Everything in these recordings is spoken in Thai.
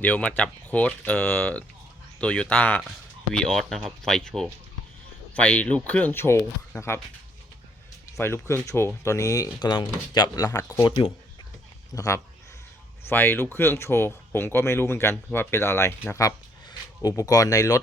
เดี๋ยวมาจับโค้ดเอ่อโตโยต้าวีออสนะครับ ไฟโชว์ ไฟรูปเครื่องโชว์นะครับ ไฟรูปเครื่องโชว์ ตัวนี้กำลังจับรหัสโค้ดอยู่นะครับ ไฟรูปเครื่องโชว์ ผมก็ไม่รู้เหมือนกันว่าเป็นอะไรนะครับ อุปกรณ์ในรถ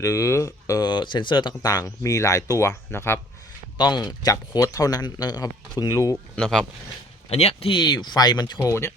หรือเอ่อเซนเซอร์ต่างๆ มีหลายตัวนะครับ ต้องจับโค้ดเท่านั้นนะครับ พึงรู้นะครับ อันเนี้ยที่ไฟมันโชว์เนี่ย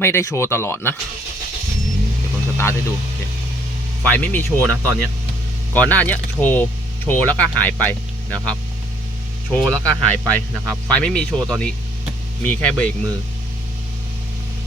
ไม่ได้โชว์ตลอดนะ เดี๋ยวผมสตาร์ทให้ดูเนี่ยไฟไม่มีโชว์นะตอนเนี้ยก่อนหน้าเนี้ยโชว์โชว์แล้วก็หายไปนะครับ โชว์แล้วก็หายไปนะครับ ไฟไม่มีโชว์ตอนนี้ มีแค่เบรกมือ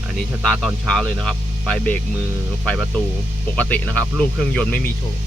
อันนี้สตาร์ทตอนเช้าเลยนะครับ ไฟเบรกมือไฟประตูปกตินะครับรูปเครื่องยนต์ไม่มีโชว์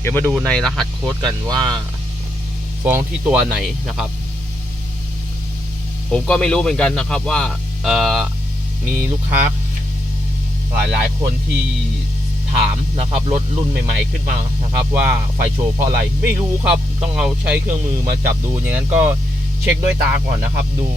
เดี๋ยวมาดูในรหัสโค้ดกันว่าฟ้องที่ตัวไหนนะครับ ผมก็ไม่รู้เหมือนกันนะครับว่า เอ่อ มีลูกค้าหลายหลายคนที่ถามนะครับรถรุ่นใหม่ ๆ ขึ้นมานะครับ ว่าไฟโชว์เพราะอะไรไม่รู้ครับต้องเอาใช้เครื่องมือมาจับดูอย่างนั้นก็เช็คด้วยตาก่อนนะครับ ดู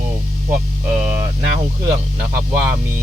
พวกเอ่อหน้าห้องเครื่องนะครับ ว่ามี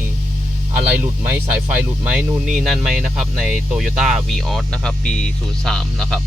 อะไรหลุดไหมสายไฟหลุดไหมนู่นนี่นั่นไหมนะครับ ใน Toyota v ีออสนะครับ ปี 03 นะครับ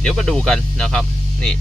เดี๋ยวมาดูกันนะครับ นี่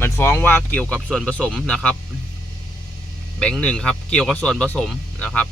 มันฟ้องว่าเกี่ยวกับส่วนผสมนะครับ แบงค์หนึ่งครับ เกี่ยวกับส่วนผสมนะครับ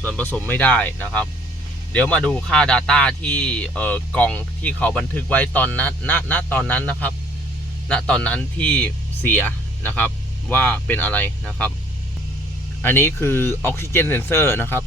ส่วนผสมไม่ได้นะครับ เดี๋ยวมาดูค่า Data ที่เอ่อกล่องที่เขาบันทึกไว้ตอนนั้นณณตอนนั้นนะครับ ณตอนนั้นที่เสียนะครับว่าเป็นอะไรนะครับ อันนี้คือออกซิเจนเซนเซอร์นะครับ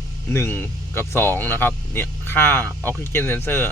1 กับ 2 นะครับ เนี่ยค่าออกซิเจนเซนเซอร์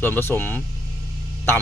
ส่วนผสมต่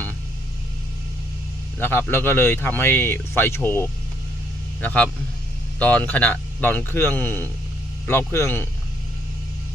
ำนะครับ แล้วก็เลยทำให้ไฟโชว์นะครับ ตอนขณะตอนเครื่องรอบเครื่อง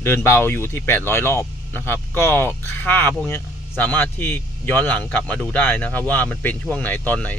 เดินเบาอยู่ที่ 800 รอบนะครับ ก็ค่าพวกนี้สามารถที่ย้อนหลังกลับมาดูได้นะครับ ว่ามันเป็นช่วงไหนตอนไหน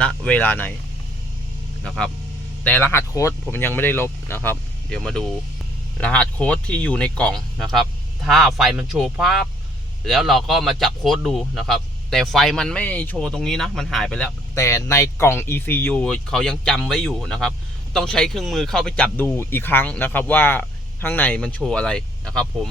ณเวลาไหนนะครับ แต่รหัสโค้ดผมยังไม่ได้ลบนะครับ เดี๋ยวมาดูรหัสโค้ดที่อยู่ในกล่องนะครับ ถ้าไฟมันโชว์ภาพ แล้วเราก็มาจับโค้ดดูนะครับ แต่ไฟมันไม่โชว์ตรงนี้นะ มันหายไปแล้ว แต่ในกล่อง ECU เขายังจำไว้อยู่นะครับ ต้องใช้เครื่องมือเข้าไปจับดูอีกครั้งนะครับว่าข้างในมันโชว์อะไรนะครับ ผม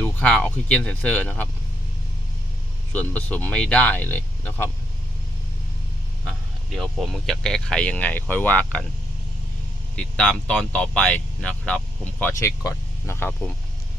ดูค่าออกซิเจนเซนเซอร์นะครับ ส่วนผสมไม่ได้เลยนะครับเดี๋ยวผมจะแก้ไขยังไงค่อยว่ากัน ติดตามตอนต่อไปนะครับ ผมขอเช็คก่อนนะครับ ผม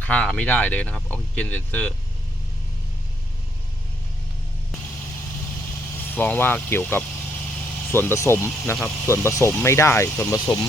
ค่าไม่ได้เลยนะครับออกซิเจนเซนเซอร์ฟ้องว่าเกี่ยวกับ ส่วนผสมนะครับ ส่วนผสมไม่ได้ ส่วนผสม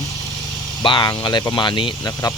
บางอะไรประมาณนี้นะครับ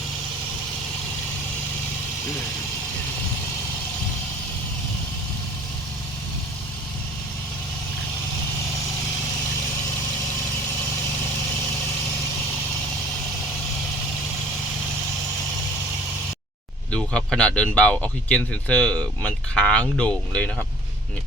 ดูครับขนาดเดินเบาออกซิเจนเซนเซอร์มันค้างโด่งเลยนะครับนี่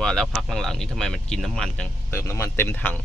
ว่าแล้วพักหลังๆนี้ทำไมมันกินน้ำมันจัง เติมน้ำมันเต็มถัง